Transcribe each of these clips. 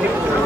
일로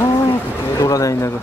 아, 돌아다니네 그.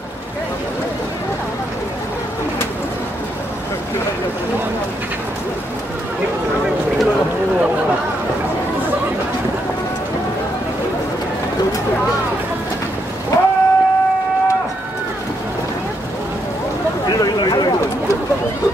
일로 일로 일로 일로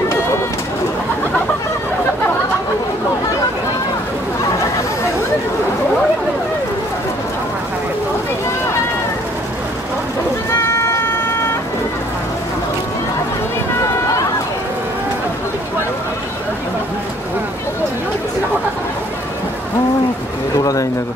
돌아다니네 그.